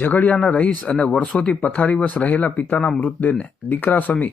ઝઘડિયાના રહીશ અને વર્ષોથી પથારીવશ રહેલા પિતાના મૃતદેહને દીકરા સમી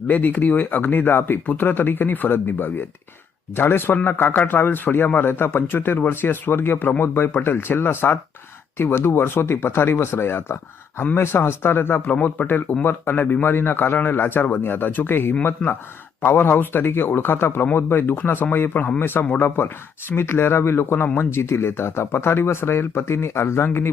બે દીકરીઓએ અગ્નિદા આપી પુત્ર તરીકેની ફરજ નિભાવી હતી. જાડેશ્વરના કાકા ટ્રાવેલ્સ ફળિયામાં રહેતા પંચોતેર વર્ષીય સ્વર્ગીય પ્રમોદભાઈ પટેલ છેલ્લા સાતથી વધુ વર્ષોથી પથારીવશ રહ્યા હતા. હંમેશા હસતા રહેતા પ્રમોદ પટેલ ઉંમર અને બીમારીના કારણે લાચાર બન્યા હતા. જોકે હિંમતના પાવર હાઉસ તરીકે ઓળખાતા પ્રમોદભાઈ દુઃખના સમયે પણ હંમેશા મોઢા પર સ્મિત લહેરાવી લોકોના મન જીતી લેતા હતા. પથારીવશ રહેલ પતિની અર્ધાંગીની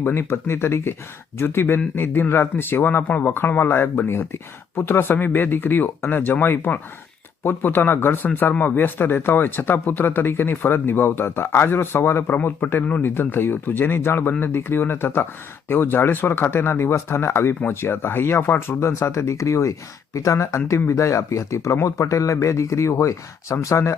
બની પત્ની તરીકે જ્યોતિબેનની દિન રાતની સેવાના પણ વખાણવા લાયક બની હતી. પુત્ર સમી બે દીકરીઓ અને જમાઈ પણ પોતપોતાના ઘર સંસારમાં વ્યસ્ત રહેતા હોય છતાં પુત્ર તરીકેની ફરજ નિભાવતા હતા. આજરોજ સવારે પ્રમોદ પટેલનું નિધન થયું હતું. જેની જાણ બંને દીકરીઓને થતા તેઓ જાડેશ્વર ખાતેના નિવાસસ્થાને આવી પહોંચ્યા હતા. હૈયાફાટ રુદન સાથે દીકરીઓએ પિતાને અંતિમ વિદાય આપી હતી. પ્રમોદ પટેલને બે દીકરીઓ હોય શમશાને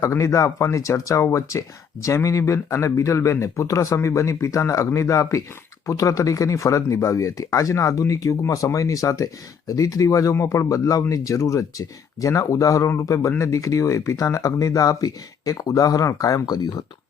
અગ્નિદા આપવાની ચર્ચાઓ વચ્ચે જેમિનીબેન અને બિરલબેનને પુત્ર સમી બની પિતાને અગ્નિદા આપી પુત્ર તરીકેની ફરજ નિભાવી હતી. આજના આધુનિક યુગમાં સમયની સાથે રીત રિવાજોમાં પણ બદલાવની જરૂરત છે. જેના ઉદાહરણ રૂપે બંને દીકરીઓએ પિતાને અગ્નિદા આપી એક ઉદાહરણ કાયમ કર્યું હતું.